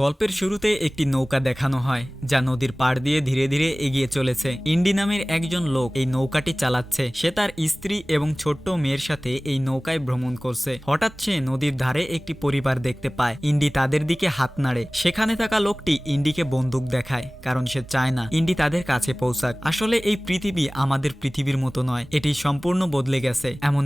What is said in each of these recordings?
গল্পের শুরুতে একটি নৌকা দেখানো হয়, যা নদীর পাড় দিয়ে ধীরে ধীরে এগিয়ে চলেছে। ইন্ডি নামের একজন লোক এই নৌকাটি চালাচ্ছে। সে তার স্ত্রী এবং ছোট্ট মেয়ের সাথে এই নৌকায় ভ্রমণ করছে। হঠাৎ সে নদীর ধারে একটি পরিবার দেখতে পায়। ইন্ডি তাদের দিকে হাত নাড়ে। সেখানে থাকা লোকটি ইন্ডিকে বন্দুক দেখায়, কারণ সে চায় না ইন্ডি তাদের কাছে পৌঁছাক। আসলে এই পৃথিবী আমাদের পৃথিবীর মতো নয়, এটি সম্পূর্ণ বদলে গেছে। এমন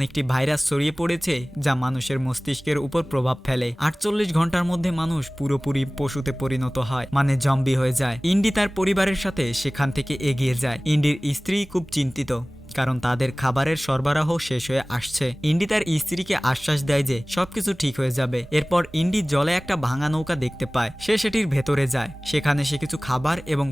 একটি ভাইরাস ছড়িয়ে পড়েছে, যা মানুষের মস্তিষ্কের উপর প্রভাব ফেলে। আটচল্লিশ ঘণ্টার মধ্যে মানুষ পুরোপুরি পশুতে পরিণত হয় মানে জম্বি হয়ে যায়। ইন্ডি তার পরিবারের সাথে সেখান থেকে এগিয়ে যায়। ইন্ডির স্ত্রী খুব চিন্তিত। কারণ তাদের খাবারের সরবরাহ শেষ হয়ে আসছে। ইন্ডি তার স্ত্রীকে আশ্বাস দেয় যে সবকিছু ঠিক হয়ে যাবে। এরপর ইন্ডি জলে একটা ভাঙা নৌকা দেখতে পায়। সে সেটির ভেতরে যায়। সেখানে সে কিছু খাবার এবং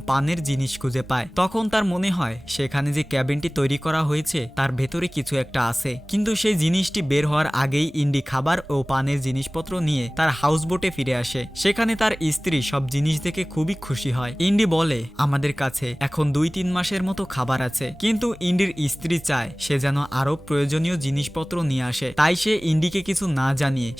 পানের জিনিস খুঁজে পায়। তখন তার মনে হয়, সেখানে যে ক্যাবিনটি তৈরি করা হয়েছে, তার ভেতরে কিছু একটা আছে। কিন্তু সেই জিনিসটি বের হওয়ার আগেই ইন্ডি খাবার ও পানের জিনিসপত্র নিয়ে তার হাউস বোটে ফিরে আসে। সেখানে তার স্ত্রী সব জিনিস দেখে খুবই খুশি হয়। ইন্ডি বলে, আমাদের কাছে এখন দুই তিন মাসের মতো খাবার আছে। কিন্তু ইন্ডির স্ত্রী চায়, সে যেন আরও প্রয়োজনীয় জিনিসপত্র নিয়ে আসে। তাই সে ইন্ডিকে কিছু না জানিয়ে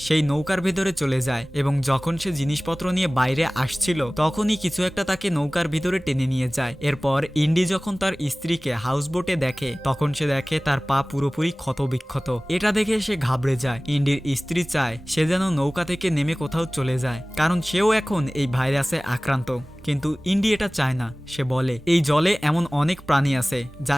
সেই নৌকার ভেতরে চলে যায় এবং যখন সে জিনিসপত্র নিয়ে বাইরে আসছিল, তখনই কিছু একটা তাকে নৌকার ভিতরে টেনে নিয়ে যায়। এরপর ইন্ডি যখন তার স্ত্রীকে হাউস বোটে দেখে, তখন সে দেখে তার পা পুরোপুরি ক্ষতবিক্ষত। এটা দেখে সে ঘাবড়ে যায়। ইন্ডির স্ত্রী চায়, সে যেন নৌকা থেকে নেমে কোথাও চলে যায়, কারণ সেও এখন এই ভাইরাসে আক্রান্ত। কিন্তু ইন্ডি এটা চায় না, সে বলে, এই জলে এমন অনেক প্রাণী আছে, যা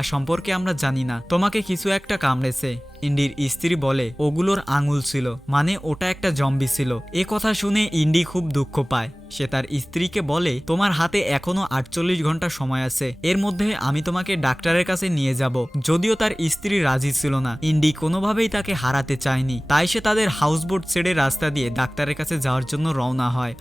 সম্পর্কে আমরা জানি না। তোমাকে কিছু একটা কামড়েছে। ইন্ডির স্ত্রী বলে, ওগুলোর আঙুল ছিল মানে ওটা একটা জম্বি ছিল। এ কথা শুনে ইন্ডি খুব দুঃখ পায়। সে তার স্ত্রীকে বলে, তোমার হাতে এখনও আটচল্লিশ ঘণ্টা সময় আছে। এর মধ্যে আমি তোমাকে ডাক্তারের কাছে নিয়ে যাব। যদিও তার স্ত্রী রাজি ছিল না, ইন্ডি কোনোভাবেই তাকে হারাতে চায়নি। তাই সে তাদের হাউসবোট ছেড়ে রাস্তা দিয়ে ডাক্তারের কাছে যাওয়ার জন্য রওনা হয়।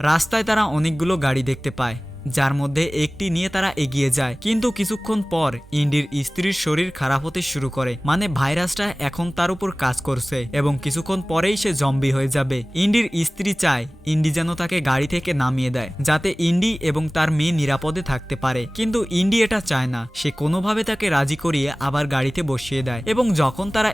রাস্তায় তারা অনেকগুলো গাড়ি দেখতে পায়। যার মধ্যে একটি নিয়ে তারা এগিয়ে যায়। কিন্তু কিছুক্ষণ পর ইন্ডির স্ত্রীর শরীর খারাপ হতে শুরু করে। মানে ভাইরাসটা এখন তার উপর কাজ করছে এবং কিছুক্ষণ পরেই সে জম্বি হয়ে যাবে। ইন্ডির স্ত্রী চায় ইন্ডি যেন তাকে গাড়ি থেকে নামিয়ে দেয়, যাতে ইন্ডি এবং তার মেয়ে নিরাপদে থাকতে পারে। কিন্তু ইন্ডি এটা চায় না। সে কোনোভাবে তাকে রাজি করিয়ে আবার গাড়িতে বসিয়ে দেয় এবং যখন তারা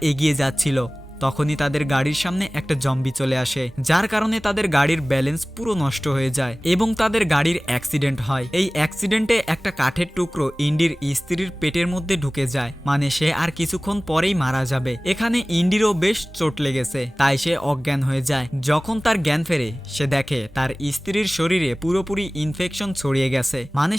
এগিয়ে যাচ্ছিল তখনই তাদের গাড়ির সামনে একটা জম্বি চলে আসে, যার কারণে তাদের গাড়ির ব্যালেন্স পুরো নষ্ট হয়ে যায় এবং তাদের গাড়ির অ্যাক্সিডেন্ট হয়। এই অ্যাক্সিডেন্টে একটা কাঠের টুকরো ইন্ডির স্ত্রীর পেটের মধ্যে ঢুকে যায় মানে সে আর কিছুক্ষণ পরেই মারা যাবে। এখানে ইন্ডিরও বেশ চোট লেগেছে, তাই সে অজ্ঞান হয়ে যায়। যখন তার জ্ঞান ফেরে, সে দেখে তার স্ত্রীর শরীরে পুরোপুরি ইনফেকশন ছড়িয়ে গেছে মানে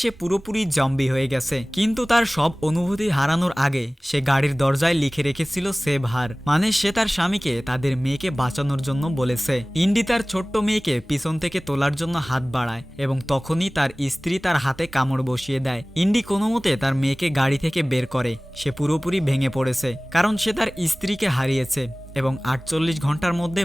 সে পুরোপুরি জম্বি হয়ে গেছে। কিন্তু তার সব অনুভূতি হারানোর আগে সে গাড়ির দরজায় লিখে রেখেছিল সেভ হার মানে সে তার স্বামীকে তাদের মেয়েকে বাঁচানোর জন্য বলেছে। ইন্ডি তার ছোট্ট মেয়েকে পিছন থেকে তোলার জন্য হাত বাড়ায় এবং তখনই তার স্ত্রী তার হাতে কামড় বসিয়ে দেয়। ইন্ডি কোনো মতে তার মেয়েকে গাড়ি থেকে বের করে। সে পুরোপুরি ভেঙে পড়েছে, কারণ সে তার স্ত্রীকে হারিয়েছে। এবং আটচল্লিশ ঘণ্টার মধ্যে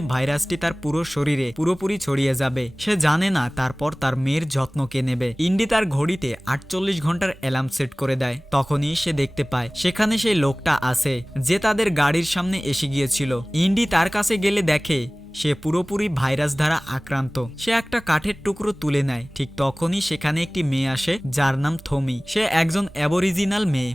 ভাইরাসটি তার পুরো শরীরে পুরোপুরি ছড়িয়ে যাবে। সে জানে না তারপর তার মেয়ের যত্ন কে নেবে। ইন্ডি তার ঘড়িতে আটচল্লিশ ঘণ্টার অ্যালার্ম সেট করে দেয়। তখনই সে দেখতে পায়, সেখানে সেই লোকটা আছে, যে তাদের গাড়ির সামনে এসে গিয়েছিল। ইন্ডি তার কাছে গেলে দেখে সে পুরোপুরি ভাইরাস দ্বারা আক্রান্ত। সে একটা কাঠের টুকরো তুলে নেয়। ঠিক তখনই সেখানে একটি মেয়ে আসে, যার নাম থমি। সে একজন অ্যাবরিজিনাল মেয়ে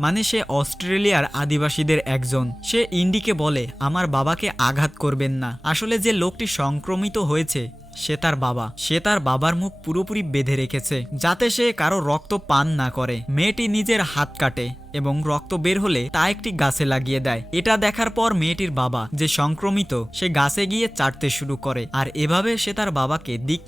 মানে সে অস্ট্রেলিয়ার আদিবাসীদের একজন। সে ইন্ডিকে বলে, আমার বাবাকে আঘাত করবেন না। আসলে যে লোকটি সংক্রমিত হয়েছে, সে তার বাবা। সে তার বাবার মুখ পুরোপুরি বেঁধে রেখেছে, যাতে সে কারও রক্ত পান না করে। মেয়েটি নিজের হাত কাটে। এবং রক্ত বের হলে তা একটি গাছে লাগিয়ে দেয়। এটা দেখার পর মেয়েটির বাবা যে সংক্রমিত, সে গাছে গিয়ে চাটতে শুরু করে আর এভাবে সে তার বাবাকে দিক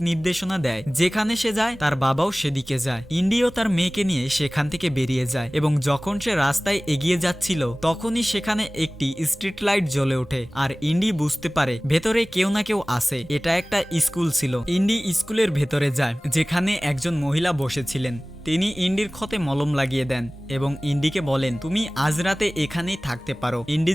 নির্দেশনা দেয়। যেখানে সে যায়, তার বাবাও সেদিকে যায়। ইন্ডিও তার মেয়েকে নিয়ে সেখান থেকে বেরিয়ে যায় এবং যখন সে রাস্তায় এগিয়ে যাচ্ছিল, তখনই সেখানে একটি স্ট্রিট লাইট জ্বলে ওঠে আর ইন্ডি বুঝতে পারে, ভেতরে কেউ না কেউ আসে এটা একটা স্কুল ছিল। ইন্ডি স্কুলের ভেতরে যায়, যেখানে একজন মহিলা বসেছিলেন। তিনি ইন্ডির ক্ষতে মলম লাগিয়ে দেন। এবং ইন্ডিকে বলেন, তুমি আজ রাতে এখানেই থাকতে পারো। ইন্ডি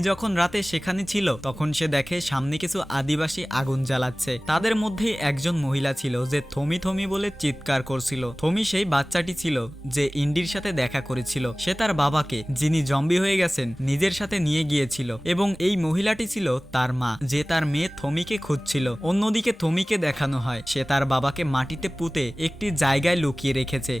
যখন রাতে সেখানে ছিল, তখন সে দেখে সামনে কিছু আদিবাসী আগুন জ্বালাচ্ছে। তাদের মধ্যে একজন মহিলা ছিল, যে থমি থমি বলে চিৎকার করছিল। থমি সেই বাচ্চাটি ছিল, যে ইন্ডির সাথে দেখা করেছিল। সে তার বাবাকে, যিনি জম্বি হয়ে গেছেন, নিজের সাথে নিয়ে গিয়েছিল। এবং এই মহিলাটি ছিল তার মা, যে তার মেয়ে থমিকে খুঁজছিল। অন্যদিকে থমিকে দেখানো হয়, সে তার বাবাকে মাটিতে পুঁতে একটি জায়গায় লুকিয়ে রেখেছে।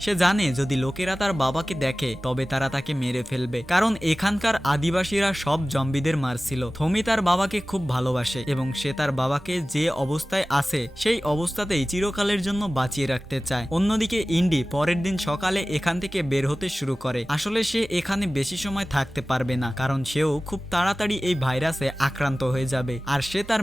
সে জানে, যদি লোকেরা তার বাবাকে দেখে, তবে তারা তাকে মেরে ফেলবে। কারণ এখানকার আদিবাসীরা সব জম্বিদের মারছিল। থমি তার বাবাকে খুব ভালোবাসে এবং সে তার বাবাকে যে অবস্থায় আছে, সেই অবস্থাতেই চিরকালের জন্য বাঁচিয়ে রাখতে চায়। অন্যদিকে ইন্ডি পরের দিন সকালে এখান থেকে বের হতে শুরু করে। আসলে সে এখানে বেশি সময় থাকতে পারবে না, কারণ সেও খুব তাড়াতাড়ি এই ভাইরাসে আক্রান্ত হয়ে যাবে। আর সে তার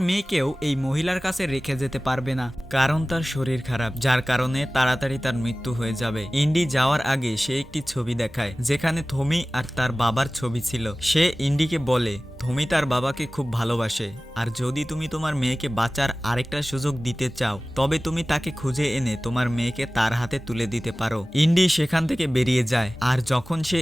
মেয়েকেও এই মহিলার কাছে রেখে যেতে পারবে না। কারণ তার শরীর খারাপ, যার কারণে তাড়াতাড়ি তার মৃত্যু হয়ে যাবে। ইন্ডি যাওয়ার আগে সে একটি ছবি দেখায় যেখানে থমি আর তার বাবার ছবি ছিল। সে ইন্ডিকে বলে তুমি তার বাবাকে খুব ভালোবাসে। আর যদি তুমি তোমার মেয়েকে বাঁচার আরেকটা সুযোগ দিতে চাও, তবে তুমি তাকে খুঁজে এনে তোমার মেয়েকে তার হাতে তুলে দিতে পারো। ইন্ডি সেখান থেকে বেরিয়ে যায়। আর যখন সে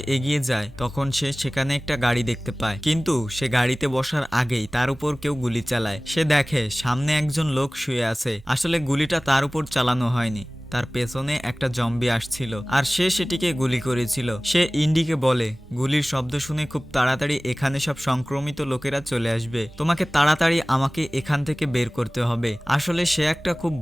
এগিয়ে যায়, তখন সে সেখানে একটা গাড়ি দেখতে পায়। কিন্তু সে গাড়িতে বসার আগেই তার উপর কেউ গুলি চালায়। সে দেখে, সামনে একজন লোক শুয়ে আছে। আসলে গুলিটা তার উপর চালানো হয়নি। তার পেছনে একটা জম্বি আসছিল আর সে সেটিকে গুলি করেছিল। সে ইন্ডিকে বলে, গুলির শব্দ শুনে খুব তাড়াতাড়ি এখানে সব সংক্রমিত লোকেরা চলে আসবে। তোমাকে তাড়াতাড়ি আমাকে এখান থেকে বের করতে হবে। আসলে সে একটা খুব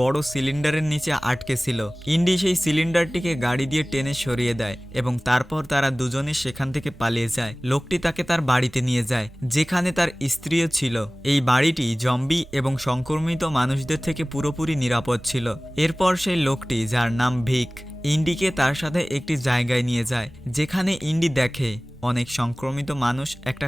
বড় সিলিন্ডারের নিচে আটকে ছিল। ইন্ডি সেই সিলিন্ডারটিকে গাড়ি দিয়ে টেনে সরিয়ে দেয় এবং তারপর তারা দুজনে সেখান থেকে পালিয়ে যায়। লোকটি তাকে তার বাড়িতে নিয়ে যায়, যেখানে তার স্ত্রীও ছিল। এই বাড়িটি জম্বি এবং সংক্রমিত মানুষদের থেকে পুরোপুরি নিরাপদ ছিল। এরপর সেই লোকটি যার নাম ভিক, ইন্ডিকে তার সাথে একটি জায়গায় নিয়ে যায়, যেখানে ইন্ডি দেখে অনেক সংক্রমিত মানুষ একটা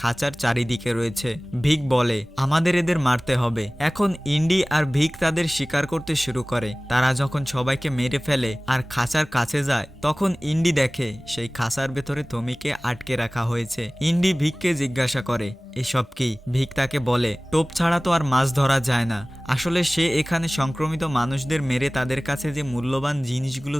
খাঁচার চারিদিকে রয়েছে। ভিক বলে, আমাদের এদের মারতে হবে। এখন ইন্ডি আর ভিক তাদের শিকার করতে শুরু করে। তারা যখন সবাইকে মেরে ফেলে আর খাঁচার কাছে যায়, তখন ইন্ডি দেখে সেই খাঁচার ভেতরে তমিকে আটকে রাখা হয়েছে। ইন্ডি ভিককে জিজ্ঞাসা করে এসব কি ভিক তাকে বলে, টোপ ছাড়া তো আর মাছ ধরা যায় না। আসলে সে এখানে সংক্রমিত মানুষদের মেরে তাদের কাছে যে মূল্যবান জিনিসগুলো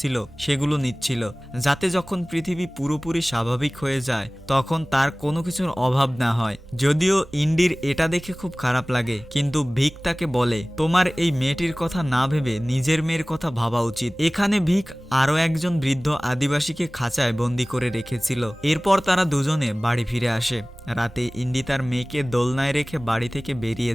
ছিল, সেগুলো নিচ্ছিল। যাতে যখন পৃথিবী পুরোপুরি স্বাভাবিক হয়ে যায়, তখন তার কোনো কিছুর অভাব না হয়। যদিও ইন্ডির এটা দেখে খুব খারাপ লাগে, কিন্তু ভিক তাকে বলে, তোমার এই মেয়েটির কথা না ভেবে নিজের মেয়ের কথা ভাবা উচিত। এখানে ভিক আরও একজন বৃদ্ধ আদিবাসীকে খাঁচায় বন্দি করে রেখেছিল। এরপর তারা দুজনে বাড়ি ফিরে আসে। রাতে ইন্ডি তার মেয়েকে দোলনায় রেখে বাড়ি থেকে বেরিয়ে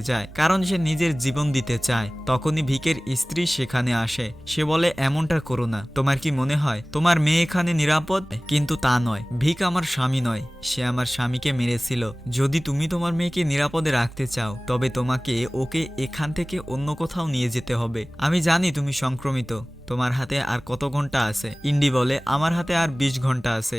যায়। কারণ সে নিজের জীবন দিতে চায়। তখনই ভিকের স্ত্রী সেখানে আসে। সে বলে, এমনটা করো না। তোমার কি মনে হয়, তোমার মেয়ে এখানে নিরাপদ? কিন্তু তা নয়। ভিক আমার স্বামী নয়। সে আমার স্বামীকে মেরেছিল। যদি তুমি তোমার মেয়েকে নিরাপদে রাখতে চাও, তবে তোমাকে ওকে এখান থেকে অন্য কোথাও নিয়ে যেতে হবে। আমি জানি তুমি সংক্রমিত। তোমার হাতে আর কত ঘণ্টা আছে? ইন্ডি বলে, আমার হাতে আর বিশ ঘণ্টা আছে।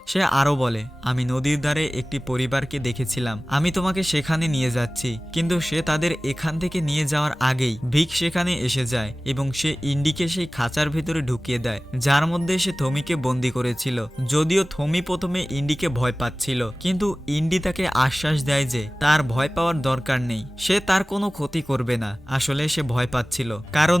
সে আরও বলে, আমি নদীর ধারে একটি পরিবারকে দেখেছিলাম। আমি তোমাকে সেখানে নিয়ে যাচ্ছি। কিন্তু সে তাদের এখান থেকে নিয়ে যাওয়ার আগেই ভিক সেখানে এসে যায় এবং সে ইন্ডিকে সেই খাঁচার ভেতরে ঢুকিয়ে দেয়, যার মধ্যে সে থমিকে বন্দি করেছিল। যদিও থমি প্রথমে ইন্ডিকে ভয় পাচ্ছিল, কিন্তু ইন্ডি তাকে আশ্বাস দেয় যে তার ভয় পাওয়ার দরকার নেই। সে তার কোনো ক্ষতি করবে না। আসলে সে ভয় পাচ্ছিল। কারণ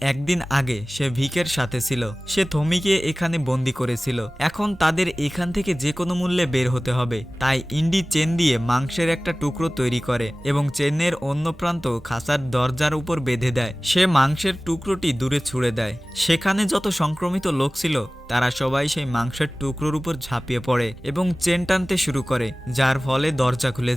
একদিন আগে সে ভিকের সাথে ছিল সে থমিকে এখানে বন্দি করেছিল। এখন তাদের এখান থেকে যে কোনো মূল্যে বের হতে হবে। তাই ইন্ডি চেন দিয়ে মাংসের একটা টুকরো তৈরি করে এবং চেনের অন্য প্রান্ত খাঁচার দরজার উপর বেঁধে দেয়। সে মাংসের টুকরোটি দূরে ছুড়ে দেয়। সেখানে যত সংক্রমিত লোক ছিল, তারা সবাই সেই মাংসের টুকরোর উপর ঝাঁপিয়ে পড়ে এবং চেন টানতে শুরু করে, যার ফলে দরজা খুলে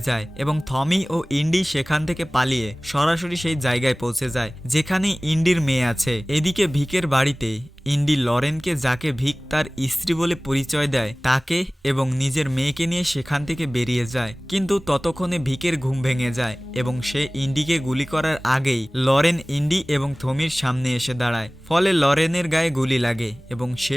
যায় এবং থমি ও ইন্ডি সেখান থেকে পালিয়ে সরাসরি সেই জায়গায় পৌঁছে যায়, যেখানে ইন্ডির মেয়ে আছে। এদিকে ভিকের বাড়িতে ইন্ডি লরেনকে যাকে ভিক তার স্ত্রী বলে পরিচয় দেয়, তাকে এবং নিজের মেয়েকে নিয়ে সেখান থেকে বেরিয়ে যায়। কিন্তু ততক্ষণে ভিকের ঘুম ভেঙে যায় এবং সে ইন্ডিকে গুলি করার আগেই লরেন ইন্ডি এবং থমির সামনে এসে দাঁড়ায়। ফলে লরেনের গায়ে গুলি লাগে এবং সে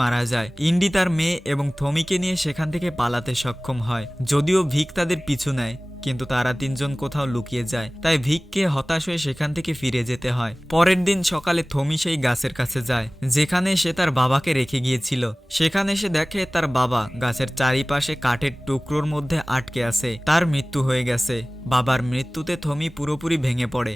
মারা যায়। ইন্ডি তার মেয়ে এবং থমিকে নিয়ে সেখান থেকে পালাতে সক্ষম হয়। যদিও ভিক তাদের পিছু নেয় কিন্তু তারা তিনজন কোথাও লুকিয়ে যায়। তাই ভিককে হতাশ হয়ে সেখান থেকে ফিরে যেতে হয়। পরের দিন সকালে থমি সেই গাছের কাছে যায়, যেখানে সে তার বাবাকে রেখে গিয়েছিল। সেখানে সে দেখে তার বাবা গাছের চারিপাশে কাঠের টুকরোর মধ্যে আটকে আছে। তার মৃত্যু হয়ে গেছে। বাবার মৃত্যুতে থমি পুরোপুরি ভেঙে পড়ে।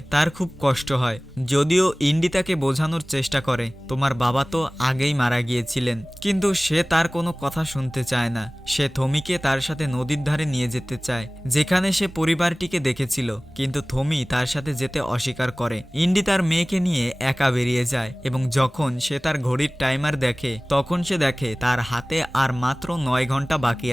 তার খুব কষ্ট হয়। যদিও ইন্ডি তাকে বোঝানোর চেষ্টা করে, তোমার বাবা তো আগেই মারা গিয়েছিলেন। কিন্তু সে তার কোনো কথা শুনতে চায় না। সে থমিকে তার সাথে নদীর ধারে নিয়ে যেতে চায়, যেখানে সে পরিবারটিকে দেখেছিল, কিন্তু থমি তার সাথে যেতে অস্বীকার করে। ইন্ডি তার মেয়েকে নিয়ে একা বেরিয়ে যায় এবং যখন সে তার ঘড়ির টাইমার দেখে, তখন সে দেখে তার হাতে আর মাত্র নয় ঘণ্টা বাকি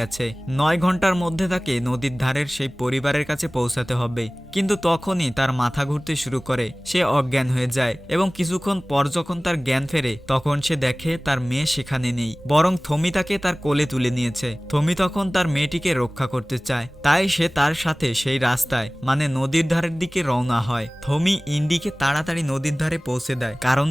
আছে। নয় ঘণ্টার মধ্যে তাকে নদীর ধারের সেই পরিবারের কাছে পৌঁছাতে হবে। কিন্তু তখনই তার মাথা ঘুরতে শুরু করে। সে অজ্ঞান হয়ে যায় এবং কিছুক্ষণ পর যখন তার জ্ঞান ফেরে, তখন সে দেখে তার মেয়ে সেখানে নেই। বরং থমি তাকে তার কোলে তুলে নিয়েছে। থমি তখন তার মেয়েটিকে রক্ষা করতে চায়। তাই সে তার সাথে সেই রাস্তায় মানে নদীর ধারের দিকে রওনা হয়। থমি ইন্ডিকে তাড়াতাড়ি নদীর ধারে পৌঁছে দেয়, কারণ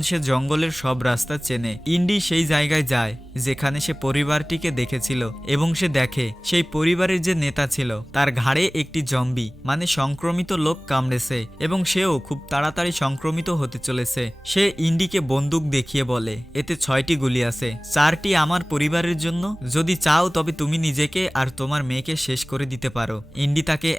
সে জঙ্গলের সব রাস্তা চেনে। ইন্ডি সেই জায়গায় যায়। যেখানে সে পরিবারটিকে দেখেছিল এবং সে দেখে সেই পরিবারের যে নেতা ছিল, তার ঘাড়ে একটি জম্বি মানে সংক্রমিত লোক কামড়েছে এবং সেও খুব তাড়াতাড়ি সংক্রমিত হতে চলেছে। সে ইন্ডিকে বন্দুক দেখিয়ে বলে, এতে ছয়টি গুলি আছে। চারটি আমার পরিবারের জন্য। যদি চাও তবে তুমি নিজেকে আর তোমার মেয়েকে শেষ করে দিতে পারো ইন্ডি তাকে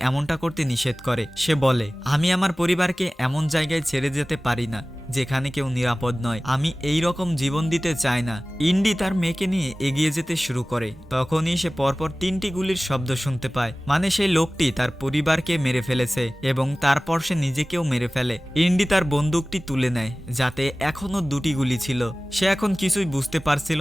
এমনটা করতে নিষেধ করে। সে বলে, আমি আমার পরিবারকে এমন জায়গায় ছেড়ে যেতে পারি না। যেখানে কেউ নিরাপদ নয়। আমি এই রকম জীবন দিতে চাই না। ইন্ডি তার মেয়েকে নিয়ে এগিয়ে যেতে শুরু করে। তখনই সে পরপর তিনটি গুলির শব্দ শুনতে পায়। মানে সেই লোকটি তার পরিবারকে মেরে ফেলেছে এবং তারপর সে নিজেকেও মেরে ফেলে। ইন্ডি তার বন্দুকটি তুলে নেয়, যাতে এখনও দুটি গুলি ছিল। সে এখন কিছুই বুঝতে পারছিল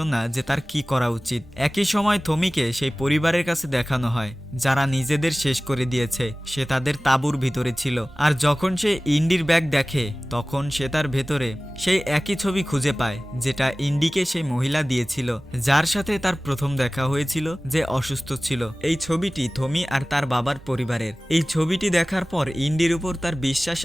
না যে তার কি করা উচিত। একই সময় থমিকে সেই পরিবারের কাছে দেখানো হয়, যারা নিজেদের শেষ করে দিয়েছে। সে তাদের তাঁবুর ভিতরে ছিল। আর যখন সে ইন্ডির ব্যাগ দেখে, তখন সে তার ভেতরে সেই একই ছবি খুঁজে পায়, যেটা ইন্ডিকে সেই মহিলা দিয়েছিল, যার সাথে তার প্রথম দেখা হয়েছিল যে অসুস্থ ছিল। এই ছবিটি থমি আর তার বাবার পরিবারের। এই ছবিটি দেখার পর ইন্ডির উপর তার বিশ্বাস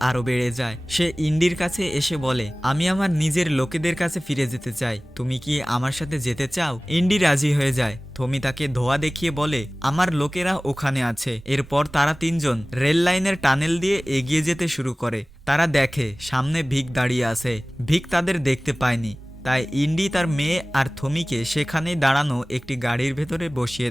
আরও বেড়ে যায়। সে ইন্ডির কাছে এসে বলে, আমি আমার নিজের লোকেদের কাছে ফিরে যেতে চাই। তুমি কি আমার সাথে যেতে চাও? ইন্ডি রাজি হয়ে যায়। থমি তাকে ধোয়া দেখিয়ে বলে, আমার লোকেরা ওখানে আছে। এরপর তারা তিনজন রেল লাইনের টানেল দিয়ে এগিয়ে যেতে শুরু করে। তারা দেখে, সামনে ভিক দাঁড়িয়ে আছে। ভিক তাদের দেখতে পায়নি। তাই ইন্ডি তার মেয়ে আর থমিকে সেখানেই দাঁড়ানো একটি গাড়ির ভেতরে বসিয়ে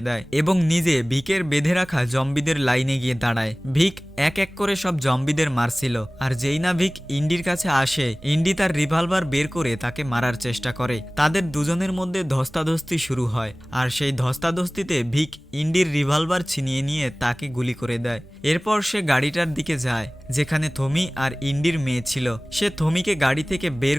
দেয় এবং নিজে ভিকের বেঁধে রাখা জম্বিদের লাইনে গিয়ে দাঁড়ায়। ভিক এক এক করে সব জম্বিদের মারছিল। আর যেই না ভিক ইন্ডির কাছে আসে, ইন্ডি তার রিভলভার বের করে তাকে মারার চেষ্টা করে। তাদের দুজনের মধ্যে ধস্তাধস্তি শুরু হয়। আর সেই ধস্তাধস্তিতে ভিক ইন্ডির রিভলভার ছিনিয়ে নিয়ে তাকে গুলি করে দেয়। এরপর সে গাড়িটার দিকে যায়, যেখানে থমি আর ইন্ডির মেয়ে ছিল। সে থমিকে গাড়ি থেকে বের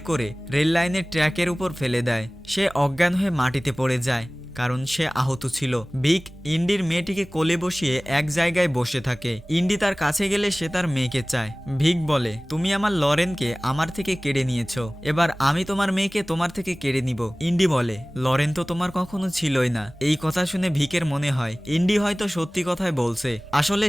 করে রেল লাইনের ট্র্যাকের উপর ফেলে দেয়। সে অজ্ঞান হয়ে মাটিতে পড়ে যায়। কারণ সে আহত ছিল। বিগ ইন্ডির মেয়েটিকে কোলে বসিয়ে এক জায়গায় বসে থাকে। ইন্ডি তার কাছে গেলে সে তার মেয়েকে চায়। ভিক বলে, তুমি আমার লরেনকে আমার থেকে কেড়ে নিয়েছো। এবার আমি তোমার মেয়েকে তোমার থেকে কেড়ে নিব। ইন্ডি বলে, লরেন তো তোমার কখনো ছিলই না। এই কথা শুনে ভিকের মনে হয়, ইন্ডি হয়তো সত্যি কথাই বলছে। আসলে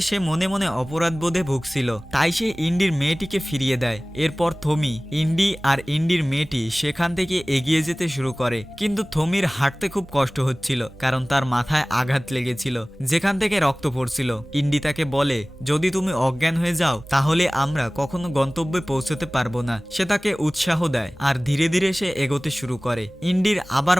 সে মনে মনে অপরাধ বোধে ভুগছিল। তাই সে ইন্ডির মেয়েটিকে ফিরিয়ে দেয়। এরপর থমি, ইন্ডি আর ইন্ডির মেয়েটি সেখান থেকে এগিয়ে যেতে শুরু করে। কিন্তু থমির হাঁটতে খুব কষ্ট হচ্ছিল, কারণ তার মাথায় আঘাত লেগেছিল, যেখান থেকে রক্ত পড়ছিল। ইন্ডি তাকে বলে, যদি তুমি অজ্ঞান হয়ে যাও, তাহলে আমরা কখনো গন্তব্যে পৌঁছতে পারব না। সে তাকে উৎসাহ দেয়, আর ধীরে ধীরে সে এগোতে শুরু করে। ইন্ডির আবার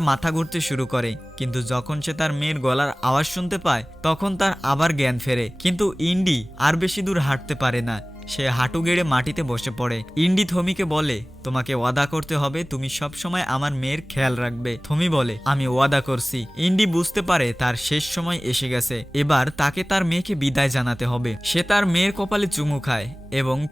মাথা ঘুরতে শুরু করে, কিন্তু যখন সে তার মেয়ের গলার আওয়াজ শুনতে পায়, তখন তার আবার জ্ঞান ফেরে। কিন্তু ইন্ডি আর বেশি দূর হাঁটতে পারে না। সে হাঁটু গেড়ে মাটিতে বসে পড়ে। ইন্ডি থমিকে বলে, তোমাকে ওয়াদা করতে হবে, তুমি সব সময় আমার মেয়ের খেয়াল রাখবে। থমি বলে, আমি ওয়াদা করছি। ইন্ডি বুঝতে পারে তার শেষ সময় এসে গেছে। এবার তাকে তার মেয়েকে বিদায় জানাতে হবে। সে তার মেয়ের কপালে চুমু খায় এবং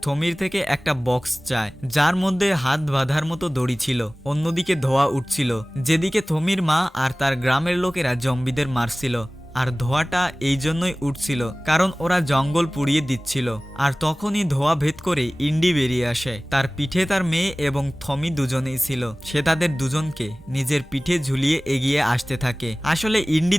থমির থেকে একটা বক্স চায়, যার মধ্যে হাত বাঁধার মতো দড়ি ছিল। অন্যদিকে ধোয়া উঠছিল। যেদিকে থমির মা আর তার গ্রামের লোকেরা জম্বিদের মারছিল। আর ধোঁয়াটা এই জন্যই উঠছিল, কারণ ওরা জঙ্গল পুড়িয়ে দিচ্ছিল। আর তখনই ধোঁয়া ভেদ করে ইন্ডি বেরিয়ে আসে। তার পিঠে তার মেয়ে এবং থমি দুজনেই ছিল। সে তাদের দুজনকে নিজের পিঠে ঝুলিয়ে এগিয়ে আসতে থাকে। আসলে ইন্ডি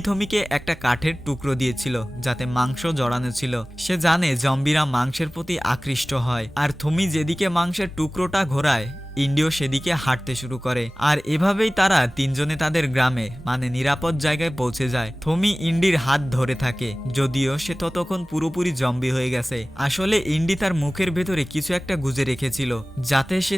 থমিকে একটা কাঠের টুকরো দিয়েছিল, যাতে মাংস জড়ানো ছিল। সে জানে জম্বিরা মাংসের প্রতি আকৃষ্ট হয়। আর থমি যেদিকে মাংসের টুকরোটা ঘোরায় ইন্ডিও সেদিকে হাঁটতে শুরু করে। আর এভাবেই তারা তিনজনে তাদের গ্রামে মানে নিরাপদ জায়গায় পৌঁছে যায়। থমি ইন্ডির হাত ধরে থাকে, যদিও সে ততক্ষণ পুরোপুরি জম্বি হয়ে গেছে। আসলে ইন্ডি তার মুখের ভেতরে কিছু একটা গুজে রেখেছিল, যাতে সে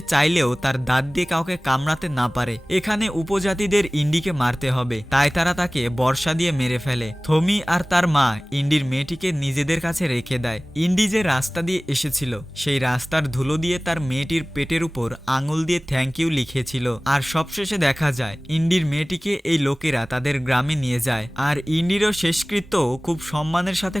চাইলেও তার দাঁত দিয়ে কাউকে কামড়াতে না পারে। এখানে উপজাতিদের ইন্ডিকে মারতে হবে, তাই তারা তাকে বর্ষা দিয়ে মেরে ফেলে। থমি আর তার মা ইন্ডির মেয়েটিকে নিজেদের কাছে রেখে দেয়। ইন্ডি যে রাস্তা দিয়ে এসেছিল, সেই রাস্তার ধুলো দিয়ে তার মেয়েটির পেটের উপর আঙুল আঙুল দিয়ে থ্যাংক ইউ লিখেছিল। আর সবশেষে দেখা যায়, ইন্ডির মেয়েটিকে এই লোকেরা তাদের গ্রামে নিয়ে যায়। আর ইন্ডিরও শেষকৃত্য খুব সম্মানের সাথে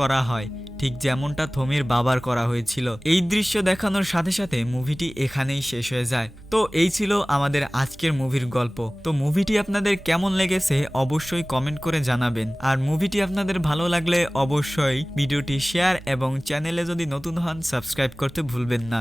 করা হয়, ঠিক যেমনটা থমির বাবার করা হয়েছিল। এই দৃশ্য দেখানোর সাথে সাথে মুভিটি এখানেই শেষ হয়ে যায়। তো এই ছিল আমাদের আজকের মুভির গল্প। তো মুভিটি আপনাদের কেমন লেগেছে অবশ্যই কমেন্ট করে জানাবেন। আর মুভিটি আপনাদের ভালো লাগলে অবশ্যই ভিডিওটি শেয়ার এবং চ্যানেলে যদি নতুন হন সাবস্ক্রাইব করতে ভুলবেন না।